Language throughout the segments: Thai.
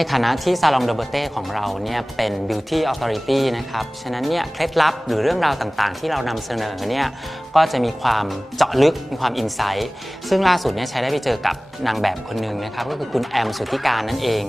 ในฐานะที่ซาลองเดอเบเต้ของเราเนี่ยเป็น Beauty Authority นะครับ ฉะนั้นเนี่ยเคล็ดลับหรือเรื่องราวต่างๆ ที่เรานำเสนอเนี่ยก็จะมีความเจาะลึกมีความอินไซต์ซึ่งล่าสุดเนี่ยใช้ได้ไปเจอกับนางแบบคนหนึ่งนะครับ ก็คือคุณแอมสุทธิการนั่นเอง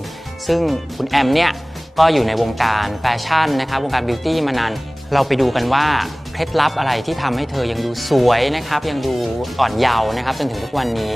ซึ่งคุณแอมเนี่ยก็อยู่ในวงการแฟชั่นนะครับวงการบิวตี้มานานเราไปดูกันว่าเคล็ดลับอะไรที่ทำให้เธอยังดูสวยนะครับ ยังดูอ่อนเยาว์นะครับ จนถึงทุกวันนี้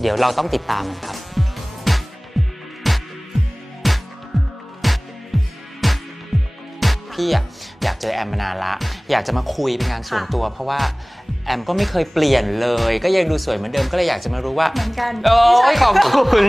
เดี๋ยวเราต้องติดตามกันครับ พี่อะอยากเจอแอมมานานละ อยากจะมาคุยเป็นงานส่วนตัว เพราะว่าแอมก็ไม่เคยเปลี่ยนเลย ก็ยังดูสวยเหมือนเดิมก็เลยอยากจะมารู้ว่า เหมือนกันโอ้ใช่ยขอบคุณ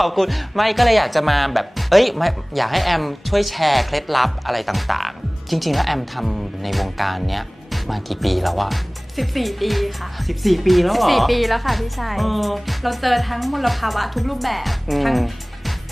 ขอบคุณ ไม่ก็เลยอยากจะมาแบบ เอ้ยไม่อยากให้แอมช่วยแชร์เคล็ดลับอะไรต่างๆ จริง ๆ แล้วแอมทำในวงการเนี้ยมากี่ปีแล้วอะ14 ปีค่ะ14 ปีแล้วเหรอ 14ปีแล้วค่ะพี่ชัย เออ เราเจอทั้งมลภาวะทุกรูปแบบ อืม ทั้ง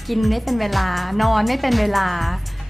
กินไม่เป็นเวลานอนไม่เป็นเวลา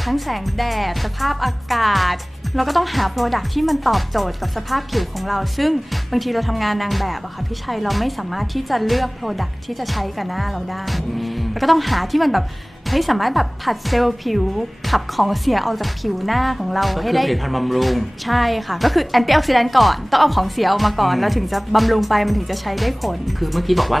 ทั้งแสงแดด สภาพอากาศ เราก็ต้องหาโปรดักที่มันตอบโจทย์กับสภาพผิวของเรา ซึ่งบางทีเราทำงานนางแบบอะค่ะพี่ชัยเราไม่สามารถที่จะเลือกโปรดักที่จะใช้กับหน้าเราได้อืมแล้วก็ต้องหาที่มันแบบเฮ้ยสามารถแบบผัดเซลล์ผิวขับของเสียออกจากผิวหน้าของเราก็ให้คือได้ผลิตภัณฑ์บำรุง ใช่ค่ะ ก็คือแอนตี้ออกซิแดนต์ก่อน ต้องเอาของเสียออกมาก่อนอืมแล้วถึงจะบำรุงไปมันถึงจะใช้ได้ผล คือเมื่อกี้บอกว่า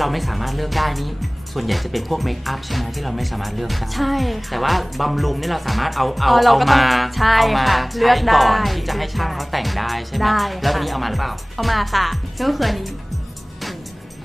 เราไม่สามารถเลือกได้นี่ ส่วนใหญ่จะเป็นพวกเมคอัพใช่ไหมที่เราไม่สามารถเลือกได้ ใช่ค่ะ แต่ว่าบำรุงนี่เราสามารถเอาเอาอ๋อเราเอาก็ต้องมาใช่เอามาค่ะใช้เลือกได้ก่อนที่จะให้ช่างเขาแต่งได้ใช่ไหมได้แล้วค่ะวันนี้เอามาหรือเปล่าเอามาค่ะซึ่งก็คืออันนี้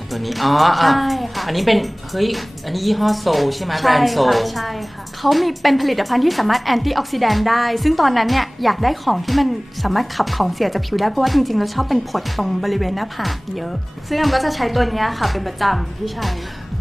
ตัวนี้อ๋ออะใช่ค่ะ อันนี้เป็นเฮ้ยอันนี้ยี่ห้อโซลใช่ไหมแบรใช่นด์โซค่ะล ใช่ค่ะเขามีเป็นผลิตภัณฑ์ที่สามารถแอนตี้ออกซิแดนต์ได้ ซึ่งตอนนั้นเนี่ยอยากได้ของที่มันสามารถขับของเสียจากผิวได้ เพราะว่าจริงๆ เราชอบเป็นผดตรงบริเวณหน้าผากเยอะ ซึ่งอันก็จะใช้ตัวเนี้ยค่ะเป็นประจำพี่ชัย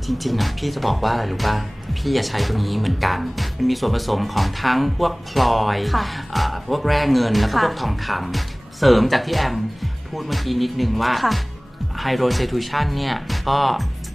จริงๆอะพี่จะบอกว่าอะไรรู้ป่ะพี่อยากใช้ตัวนี้เหมือนกัน มันมีส่วนผสมของทั้งพวกพลอยค่ะอ่าพวกแร่เงินแล้วก็ค่ะ พวกทองคำเสริมจากที่แอมพูดเมื่อกี้นิดนึงว่าค่ะ ไฮโดรเซทูชันเนี่ยก็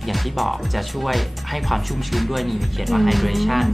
อย่างที่บอกจะช่วยให้ความชุ่มชื้นด้วยนี่มีเขียนว่าอืม ไฮเดรชัน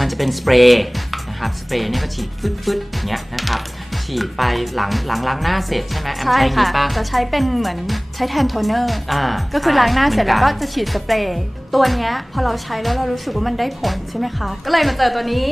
มันจะเป็นสเปรย์นะครับสเปรย์เนี่ยก็ฉีดฟึดๆอย่างเงี้ยนะครับ ฉีดไปหลังหลังล้างหน้าเสร็จใช่ไหมแอมใช่ใช้อย่างค่ะนี้ป่ะ จะใช้เป็นเหมือนใช้แทนโทนเนอร์ อ่าก็คือล้างหน้าเสร็จแล้วก็หมือนนจะฉีดสเปรย์ ตัวเนี้ยพอเราใช้แล้วเรารู้สึกว่ามันได้ผลใช่ไหมคะ ก็เลยมาเจอตัวนี้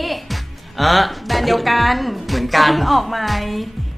อะแบรนด์เดียวกันเหมือนกันเพิ่งออกมา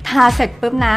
ทาเสร็จปุ๊บนะ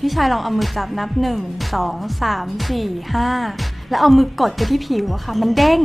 พี่ชายลองเอามือจับนับ1 2 3 4 5แล้วเอามือกดไปที่ผิวอะค่ะ มันเด้ง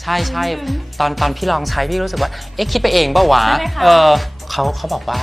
ใช่ใช่ตอนตอนพี่ลองใช้พี่รู้สึกว่า เอ๊ะคิดไปเองเปล่าวะใช่ไหมคะ เออเขาเขาบอกว่า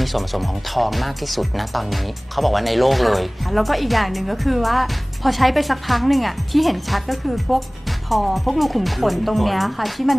มีส่วนผสมของทองมากที่สุดนะตอนนี้ เขาบอกว่าในโลกเลย แล้วก็อีกอย่างหนึ่งก็คือว่า พอใช้ไปสักพักหนึ่งอะที่เห็นชัดก็คือพวกพอพวกรูขุมขนตรงเนี้ยค่ะ ที่มัน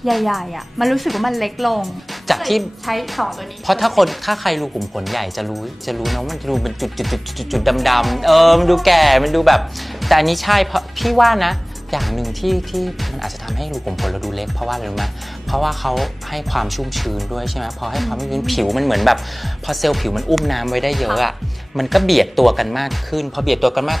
ใหญ่ๆอะมันรู้สึกว่ามันเล็กลงจากที่ใช้สองตัวนี้ เพราะถ้าคนถ้าใครรูขุมขนใหญ่จะรู้จะรู้นะว่ามันจะดูเป็นจุดจุดจุดจุดจุดดำๆเออมันดูแก่มันดูแบบ แต่อันนี้ใช่เพราะพี่ว่านะ อย่างหนึ่งที่ที่มันอาจจะทำให้รูขุมขนเราดูเล็กเพราะว่าอะไรรู้ไหมเพราะว่าเขาให้ความชุ่มชื้นด้วยใช่ไหมพอให้ความชุ่มชื้นผิวมันเหมือนแบบ พอเซลล์ผิวมันอุ้มน้ำไว้ได้เยอะอะมันก็เบียดตัวกันมากขึ้น พอเบียดตัวกันมาก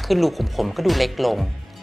ขึ้นรูขุมขนมันก็ดูเล็กลง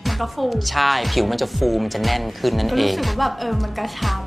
มันก็ฟูใช่ผิวมันจะฟูมันจะแน่นขึ้นนั่นก็เอรู้งสึกว่าแบบเออมันกระชับ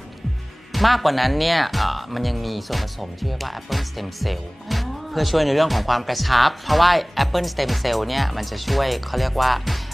มากกว่านั้นเนี่ยเอ่อมันยังมีส่วนผสมที่เรียกว่า Apple Stem Cell เพื่อช่วยในเรื่องของความกระชับ เพราะว่า Apple Stem Cell เนี่ยมันจะช่วยเขาเรียกว่ากัก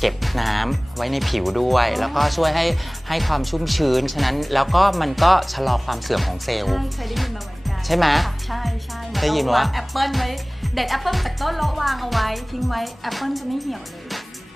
เก็บน้ำไว้ในผิวด้วย แล้วก็ช่วยให้ให้ความชุ่มชื้น ฉะนั้นแล้วก็มันก็ชะลอความเสื่อมของเซลล์ ใช่เคยได้ยินมาเหมือนกันใช่ไหมค่ะใช่ใช่เหมือได้ยินว่าแอปเปิลไว้เด็ดแอปเปิลจากต้นแล้ววางเอาไว้ทิ้งไว้แอปเปิลจะไม่เหี่ยวเลย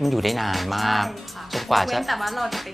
มันอยู่ได้นานมากใช่ค่ะจนกว่าจะเว้นแต่ว่าเราจะไป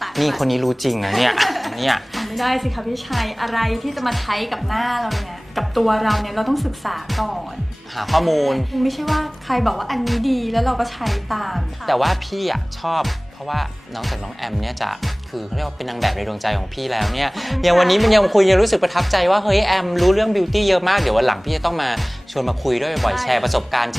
ตัดนี่คนนี้รู้จริงนะเนี่ยเนี่ยทำไม่ได้สิคะพี่ชัยอะไรที่จะมาใช้กับหน้าเราเนี่ย กับตัวเราเนี่ยเราต้องศึกษาก่อน หาข้อมูล ไม่ใช่ว่าใครบอกว่าอันนี้ดีแล้วเราก็ใช้ตามแต่ว่าพี่อะชอบ เพราะว่าน้องจากน้องแอมเนี่ยจะคือเขาเรียกว่าเป็นนางแบบในดวงใจของพี่แล้วเนี่ยอย่างวันนี้มันยังคุยยังรู้สึกประทับใจว่าเฮ้ยแอมรู้เรื่องบิวตี้เยอะมากเดี๋ยววันหลังพี่จะต้องมาชวนมาคุยด้วยบ่อยๆแชร์ประสบการณ์แช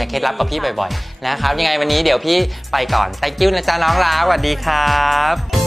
ร์เคล็ดลับกับพี่บ่อยๆนะครับยังไงวันนี้เดี๋ยวพี่ไปก่อน thank you นะจ๊ะน้องรักสวัสดีครับ